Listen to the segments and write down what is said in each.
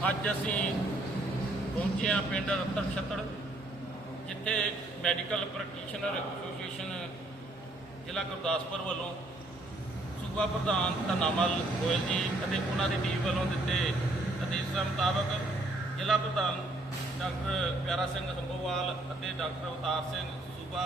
ਅੱਜ ਅਸੀਂ ਪਹੁੰਚੇ ਹਾਂ ਪਿੰਡ ਰਤਨ ਛੱਤੜ ਜਿੱਥੇ ਮੈਡੀਕਲ ਪ੍ਰੈਕਟੀਸ਼ਨਰ ਐਸੋਸੀਏਸ਼ਨ ਜ਼ਿਲ੍ਹਾ ਗੁਰਦਾਸਪੁਰ ਵੱਲੋਂ ਸੂਬਾ ਪ੍ਰਧਾਨ ਧਨਾਮਲ ਗੋਇਲ ਜੀ ਅਤੇ ਉਹਨਾਂ ਦੀ ਟੀਮ ਵੱਲੋਂ ਦਿੱਤੇ ਆਦੇਸ਼ਾਂ ਮੁਤਾਬਕ ਜ਼ਿਲ੍ਹਾ ਪ੍ਰਧਾਨ ਡਾਕਟਰ ਪਿਆਰਾ ਸਿੰਘ ਸੰਭੋਵਾਲ ਅਤੇ ਡਾਕਟਰ ਅਵਤਾਰ ਸਿੰਘ ਸੂਬਾ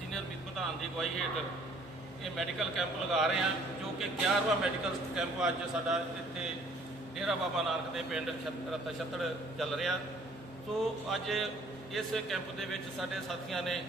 ਸੀਨੀਅਰ ਵਿਪ ਪ੍ਰਧਾਨ ਦੀ ਅਗਵਾਈ ਹੇਠ ਇਹ ਮੈਡੀਕਲ ਕੈਂਪ ਲਗਾ ਰਹੇ ਹਾਂ, ਜੋ ਕਿ 11ਵਾਂ ਮੈਡੀਕਲ ਕੈਂਪ ਅੱਜ ਸਾਡਾ ਇੱਥੇ ਡੇਰਾ ਬਾਬਾ ਨਾਨਕ ਦੇ ਪਿੰਡ ਛੱਤ- ਰਤਾ ਛੱਤੜ ਚੱਲ ਰਿਹਾ। ਸੋ ਅੱਜ ਇਸ ਕੈਂਪ ਦੇ ਵਿੱਚ ਸਾਡੇ ਸਾਥੀਆਂ ਨੇ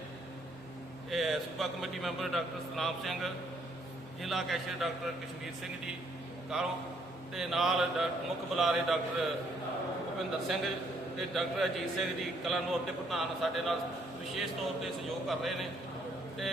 ਸੂਬਾ committee member doctor Satnam Singh, ਜ਼ਿਲ੍ਹਾ ਕੈਸ਼ੀਅਰ ਡਾਕਟਰ ਕਸ਼ਮੀਰ ਸਿੰਘ ਜੀ ਕਾਲੋ ਤੇ ਨਾਲ ਡਾ- ਮੁੱਖ ਬੁਲਾਰੇ ਡਾਕਟਰ ਭੁਪਿੰਦਰ ਸਿੰਘ ਤੇ ਡਾਕਟਰ ਅਜੀਤ ਸਿੰਘ ਜੀ ਕਲਾਨੌਰ ਦੇ ਪ੍ਰਧਾਨ ਸਾਡੇ ਨਾਲ ਵਿਸ਼ੇਸ਼ ਤੌਰ ਤੇ ਸਹਿਯੋਗ ਕਰ ਰਹੇ ਨੇ। ਤੇ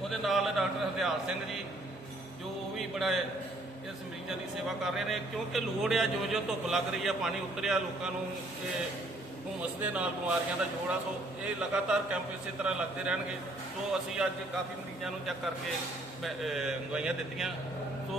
ਉਹਦੇ ਨਾਲ ਡਾਕਟਰ ਹਰਦਿਆਲ ਸਿੰਘ ਜੀ, ਜੋ ਵੀ ਬੜਾ ਇਸ ਮਰੀਜ਼ਾਂ ਦੀ ਸੇਵਾ ਕਰ ਰਹੇ ਨੇ, ਕਿਉਂਕਿ ਲੋੜ ਆ ਜੋ ਜੋ ਧੁੱਪ ਲੱਗ ਰਹੀ ਆ, ਪਾਣੀ ਉਤਰਿਆ, ਲੋਕਾਂ ਨੂੰ ਤੇ ਹੁਮਸ ਦੇ ਨਾਲ ਬਿਮਾਰੀਆਂ ਦਾ ਜੋੜਾ ਸੋ ਇਹ ਲਗਾਤਾਰ ਕੈਂਪ ਇਸੇ ਤਰ੍ਹਾਂ ਲੱਗਦੇ ਰਹਿਣਗੇ। ਸੋ ਅਸੀਂ ਅੱਜ ਕਾਫੀ ਮਰੀਜ਼ਾਂ ਨੂੰ ਚੈੱਕ ਕਰਕੇ ਦਵਾਈਆਂ ਦਿੱਤੀਆਂ। ਸੋ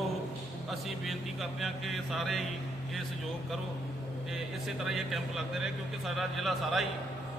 ਅਸੀਂ ਬੇਨਤੀ ਕਰਦੇ ਹਾਂ ਕਿ ਸਾਰੇ ਹੀ ਇਹ ਸਹਿਯੋਗ ਕਰੋ ਤੇ ਇਸੇ ਤਰ੍ਹਾਂ ਹੀ ਇਹ ਕੈਂਪ ਲੱਗਦੇ ਰਹੇ, ਕਿਉਂਕਿ ਸਾਡਾ ਜ਼ਿਲ੍ਹਾ ਸਾਰਾ ਹੀ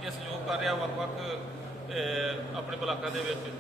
ਇਹ ਸਹਿਯੋਗ ਕਰ ਰਿਹਾ ਵੱਖ-ਵੱਖ ਆਪਣੇ ਬਲਾਕਾਂ ਦੇ ਵਿੱਚ।